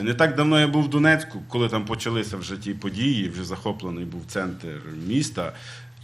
Не так давно я був в Донецьку, коли там почалися вже ті події, вже захоплений був центр міста,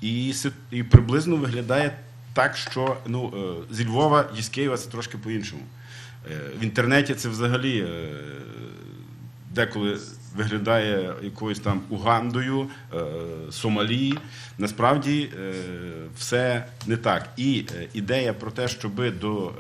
і, і приблизно виглядає так, що ну, е, зі Львова і з Києва це трошки по-іншому. Е, В інтернеті це взагалі е, деколи виглядає якоюсь там Угандою, Сомалі. Насправді все не так. І ідея про те, щоби до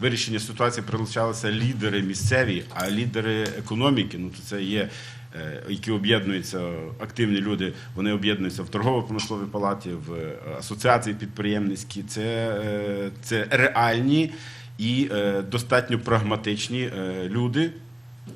вирішення ситуації прилучалися лідери місцеві, а лідери економіки, ну то це є. е, Які об'єднуються активні люди, вони об'єднуються в торгово-промисловій палаті, в е, асоціації підприємницькі. Це, е, це реальні і достатньо прагматичні люди,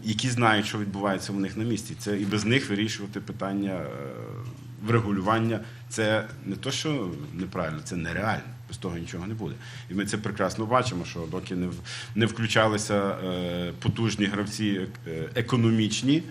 які знають, що відбувається у них на місці. Це і без них вирішувати питання врегулювання. Це не то, що неправильно, це нереально. Без того нічого не буде. І ми це прекрасно бачимо, що доки не, не включалися е, потужні гравці е, економічні,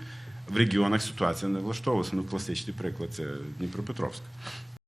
в регіонах ситуація не влаштовувалася. Ну, класичний приклад це Дніпропетровськ.